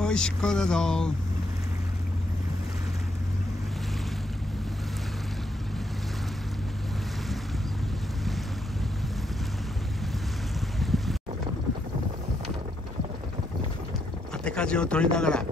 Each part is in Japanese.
おいしっこだぞ。当て舵を取りながら。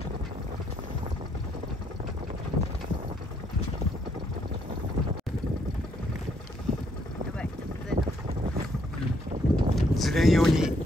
ずれんように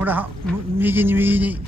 ほら右に右に。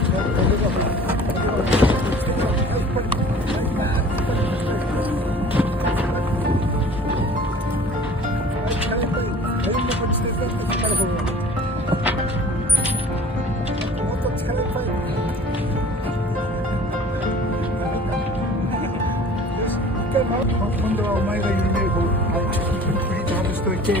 今度はお前がいるねこうはいクリッと外しといてで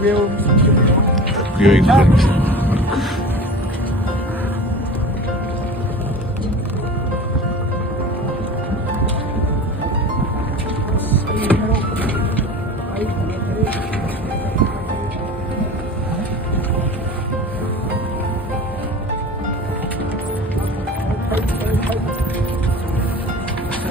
上を見てみよう。上行くから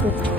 Thank you.